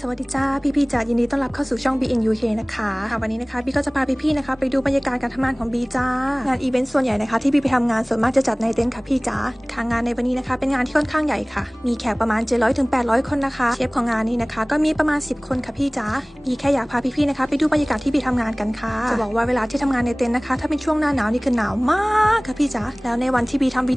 สวัสดีจ้าพี่ๆจ๋ายินดีต้อนรับเข้าสู่ช่อง BNUK นะคะค่ะวันนี้นะคะพี่ก็จะพาพี่ๆนะคะไปดูบรรยากาศการทำงานของบีจ้างานอีเวนต์ส่วนใหญ่นะคะที่พี่ไปทำงานส่วนมากจะจัดในเต็นท์ค่ะพี่จ๋าค่ะงานในวันนี้นะคะ เป็นงานที่ค่อนข้างใหญ่ค่ะ มีแขกประมาณ 700ถึง800 คนนะคะเชฟของงานนี้นะคะ ก็มีประมาณ 10 คนค่ะพี่จ๋าบีแค่อยากพาพี่ๆนะคะ ไปดูบรรยากาศที่บีทำงานกันค่ะจะบอกว่าเวลาที่ทำงานในเต็นท์นะคะ ถ้าเป็นช่วงหน้าหนาวนี่คือหนาวมากค่ะพี่จ๋าแล้วในวันที่บีทำวิ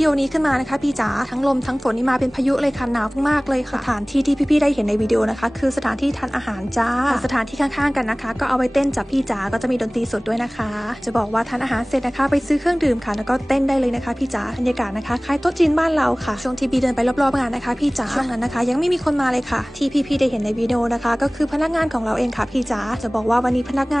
ดีโอนี้ขึ้นมานะคะพี่จ๋าทั้งลมทั้งฝนนี่มาเป็นพายุเลยค่ะหนาวมากเลยค่ะสถานที่ที่พี่ๆได้เห็นในวิดีโอนะคะคือสถานที่ทานอาหารจ้า สถานที่ข้างๆกันนะคะ ก็เอาไว้เต้นจับพี่จ๋าก็จะมีดนตรีสดด้วยนะคะ จะบอกว่าทานอาหารเสร็จนะคะ ไปซื้อเครื่องดื่มค่ะ แล้วก็เต้นได้เลยนะคะพี่จ๋าบรรยากาศนะคะคล้ายโต๊ะจีนบ้านเราค่ะ ช่วงที่บีเดินไปรอบๆงานนะคะ พี่จ๋าช่วงนั้นนะคะ ยังไม่มีคนมาเลยค่ะ ที่พี่ๆได้เห็นในวิดีโอนะคะ ก็คือพนักงานของเราเองค่ะพี่จ๋าจะบอกว่าวันนี้พนักงา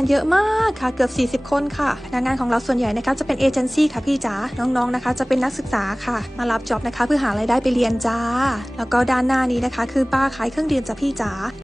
นเยอะมากค่ะ เกือบ 40 คนค่ะพนักงานของเราส่วนใหญ่นะคะจะเป็นเอเจนซี่ค่ะพี่จ๋าน้องๆนะคะ จะเป็นนักศึกษาค่ะ มารับจ็อบนะคะ เพื่อหารายได้ไปเรียนจ้า แล้วก็ด้านหน้านี้นะคะ คือป้าขายเครื่องดื่มจ้ะพี่จ๋า